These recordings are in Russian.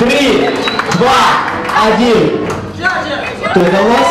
три, два, один. Кто это у нас?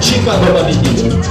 Чикаго победил.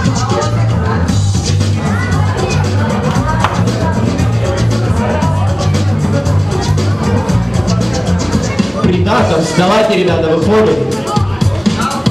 Притаков, давайте, ребята, выходим.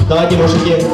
Давайте, мужики.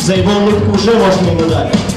За его улыбку уже можно ему дать.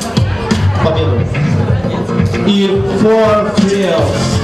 you fulfills.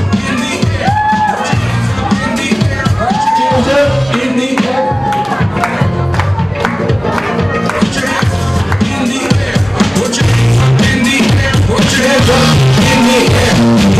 Put your hands up in the air.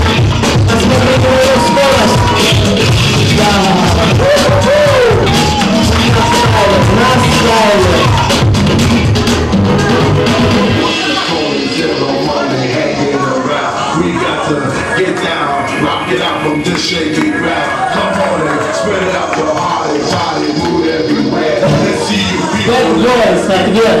yeah.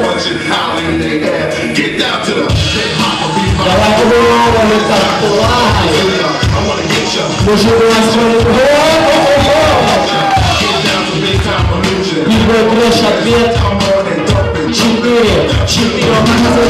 Get down to the hip hop I wanna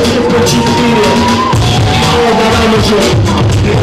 chip for chipire. Oh, baralho, chip. to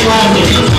chip.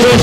Três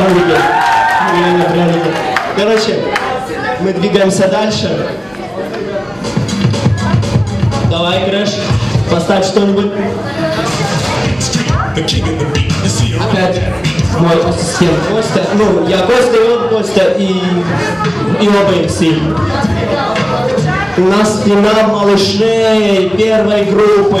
У нас финал малышей первой группы.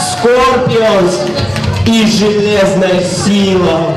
Скорпионс и Железная Сила.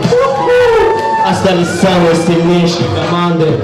Остались самые сильнейшие команды.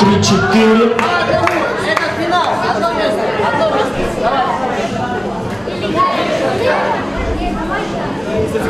Три-четыре.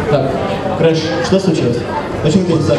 Так, Crash, что случилось? Почему ты не так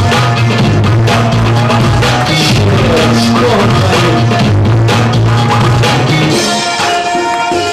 Это у нас только Crash! Железная сила!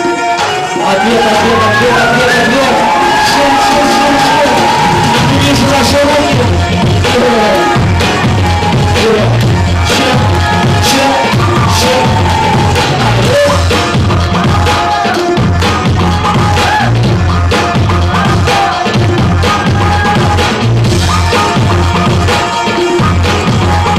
Финал! Железная сила!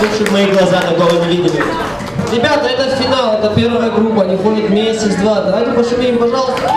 Лучше мои глаза такого не видели. Ребята, это финал, это первая группа, они ходят месяц-два. Давайте пошумим, пожалуйста.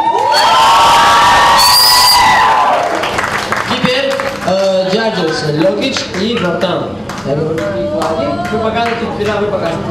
Теперь э, Джаджес, Лёгич и один. Вы показываете, вперед вы показываете.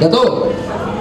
Готовы?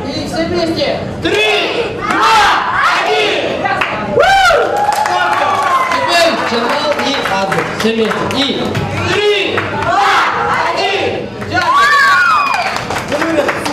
И все вместе. Три, два, один. Теперь Джамал и Аду. Все вместе. И три, два, один.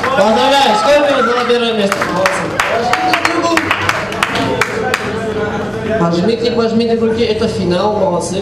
Поздравляю, Скорпион заняла первое место. Пожмите, пожмите руки, это финал, молодцы.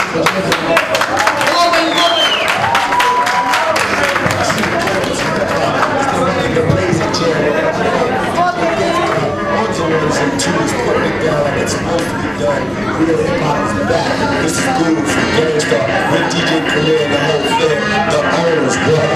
Пожмите. Хлопаем, хлопаем. This is cool from Gangstar with DJ Khaled and the whole thing. The owners, boy.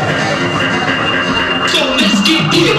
So let's get it.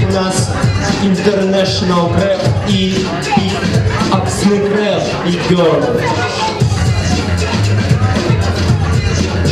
У нас International Crab и Аксный Crab и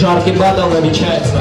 Жаркий батл намечается.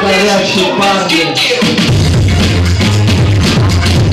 Горячие парни.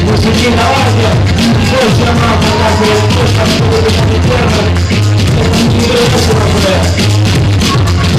Мужики на орден. Больше нам показывает то, что вы не держите. Это не вредно,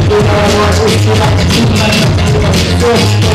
Ты на вас уж туда, ты на нас, ты на все, что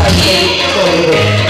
помогает.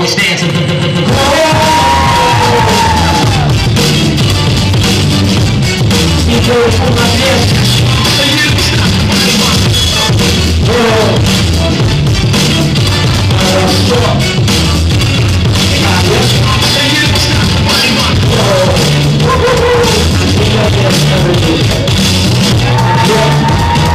como usted.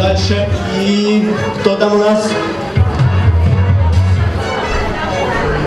дальше. И кто там у нас?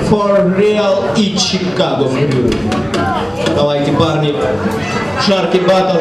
For Real и Chicago. Давайте, парни, шарки батл.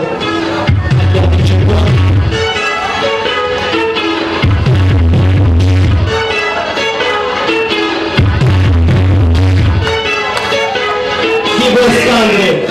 Санды.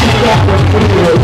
Chicago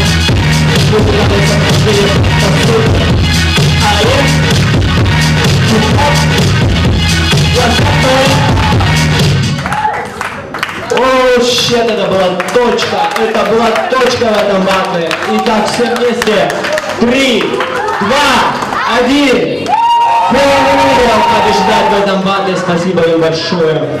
Спасибо им большое.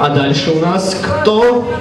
А дальше у нас кто?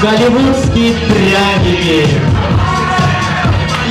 Голливудские пряники.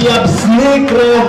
Я бзныкра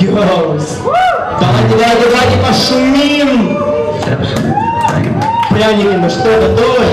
Girls. Давайте, давайте, давайте пошумим. Пряники, ну что, это готовы?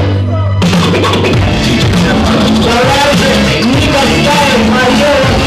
Давайте, не таскаем.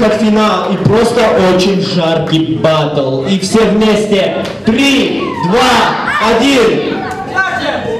выход финал и просто очень жаркий батл. И все вместе. Три, два, один.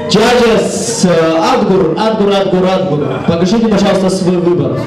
Judges, э, Адгур, Адгур, Адгур, Адгур. Покажите, пожалуйста, свой выбор.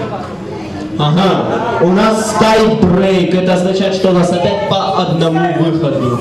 Ага, у нас тай-брейк. Это означает, что у нас опять по одному выходу.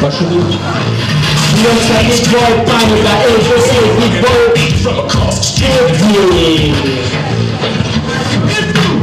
Пошли. Бьется битбой, паника,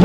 Oh,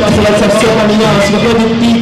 passa la zazzona Milano, si vede di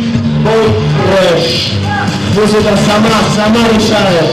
Boy Fresh. Muzyka sama, sama ruszają.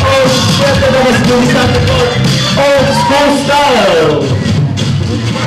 O, świetne do was muzykanty, old school style.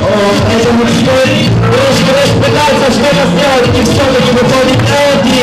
O, Ezio Murski, Różny Ryż Pytajca, Śmiecha Zmiany, Kim Strzony, Kim Wypoli, Edi.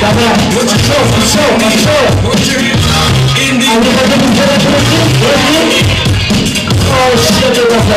Dobra, show, show,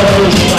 Deus.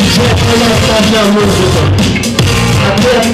от диджея понятно одна музыка. Ответ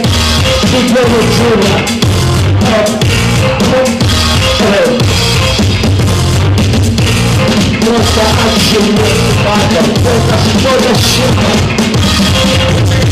Питер Джура. Просто отжимет батл. Это что за щит?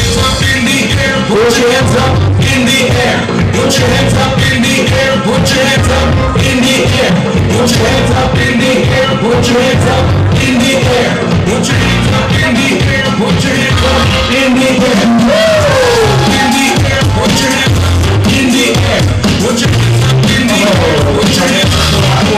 hands up in the air. Put your hands up in the air. Put your hands up in the air. Put your hands up in the air. Put your hands up in the air. Put your hands up in the air. Put your hands up in the air.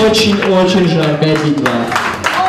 Очень-очень жаркая битва.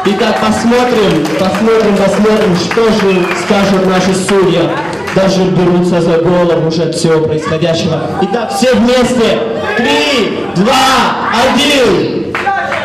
Итак, посмотрим, посмотрим, посмотрим, что же скажут наши судьи. Даже берутся за голову уже от всего происходящего. Итак, все вместе. Три, два, один.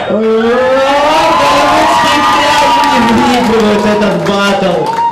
Голливудский пряник выигрывает этот батл.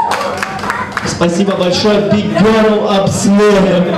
Спасибо большое Big Girl Обсмере.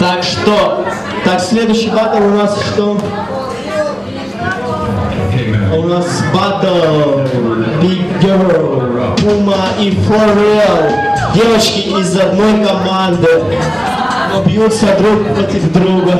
Так что, так, следующий батл у нас что? У нас батл Big Girl, Puma и For Real. Девочки из одной команды, но бьются друг против друга.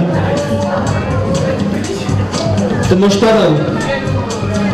Ну что там?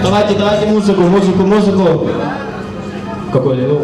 Давайте, давайте музыку, музыку, музыку. Какой level?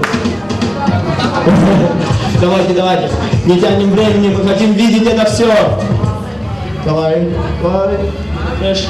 Давайте, давайте. Не тянем времени, мы хотим видеть это все. Давай, давай. Crash.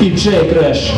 И J Crash.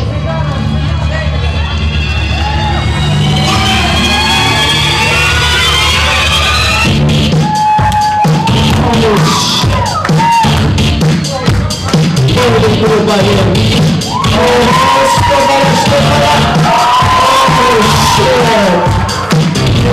Ой,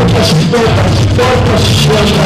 shit. Это что-то, что-то, что-то.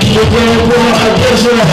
Где было поддерживать?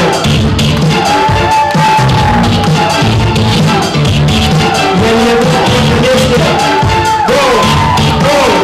Я не могу на месте. Go, go,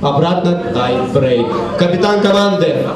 Обратно тай брейк. Капитан команды.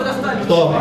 Кто?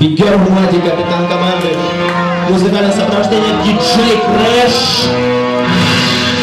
B-girl Муади, капитан команды. Музыкальное сопровождение диджей Крэш.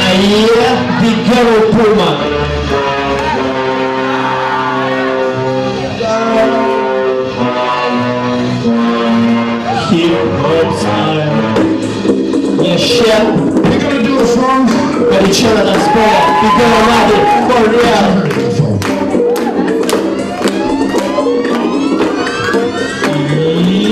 А я B-girl Пума. Хип-хоп style. Еще. Горячо на танцполе. Бигер Муади. For real.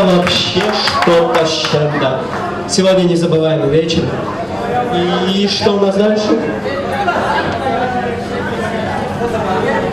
Вообще что-то с чем-то. Сегодня незабываемый вечер. И что у нас дальше?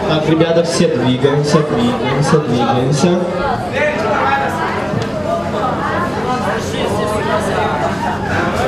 Так, ребята, все двигаемся, двигаемся, двигаемся.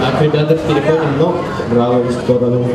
Так, ребята, переходим, но в правую сторону.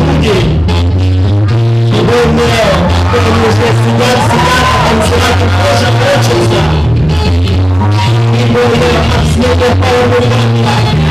Выход в студии. И был Нео, который уже сидят, сидят, а танцевать им тоже хочется. И был Нео, как снега полный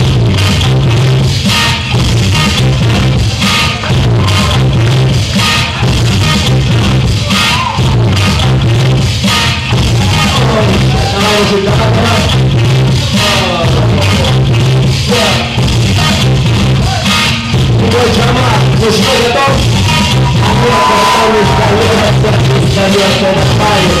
just set fire.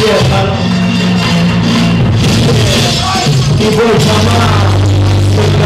Yeah, man. Yeah. Ibo Jama. Look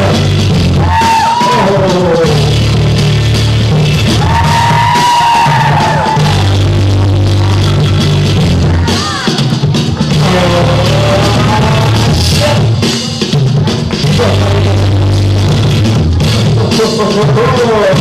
oh.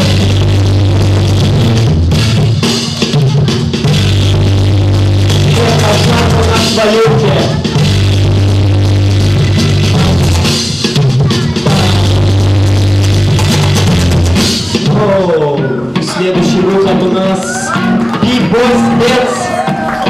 Мама. у нас в валюте. Следующий выход у нас Boys Dance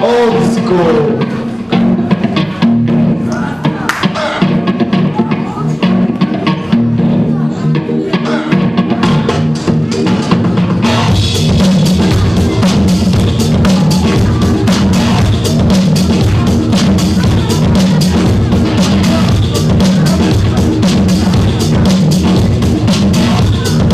Old School.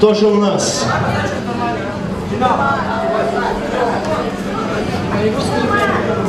Кто же у нас?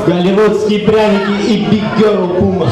Голливудские пряники и Big Girl Puma.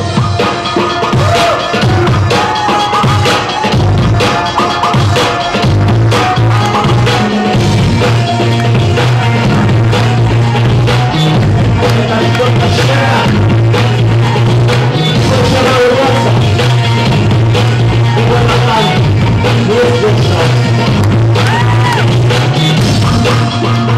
Давай,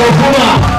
hukuma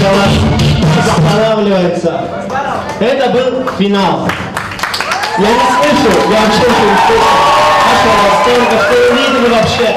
Вас останавливается. Это был финал. Я не слышу, я вообще ничего не слышу. Вашего восторга, что вы видели вообще?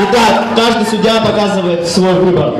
Итак, каждый судья показывает свой выбор.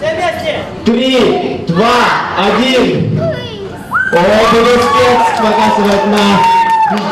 Вместе. Три, два, один. О, был успех показывает на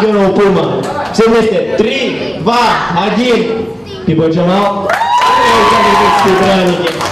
Героу Пума. Все вместе. Три, два, один. Пибо Джамал. Ой, как.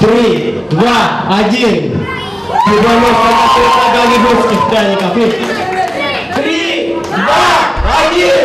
Три, два, один. Пибо показывает на голливудских пряников. И Три, два, один.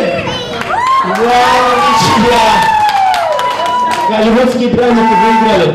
Вау, ничья. Голливудские пряники выиграли.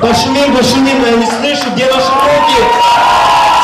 Пошумим, пошумим, я не слышу, где ваши руки?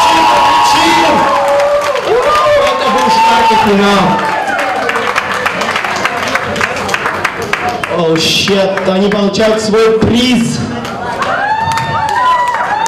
Тихо, кричим! Это был жаркий финал. Оу, щет, они получают свой приз.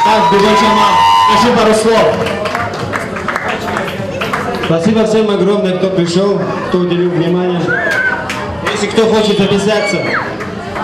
Так, Бежачама, скажи пару слов. Спасибо всем огромное, кто пришел, кто уделил внимание. Если кто хочет записаться,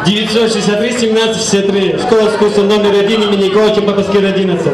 963 17 63, школа искусства номер один имени Коача Папаскира 11.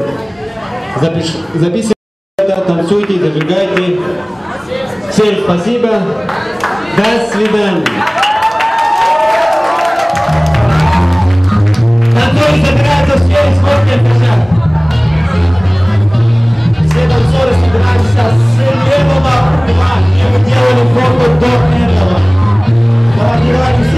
Запиш... Записывайте, танцуйте, зажигайте. Всем спасибо. До свидания. defesa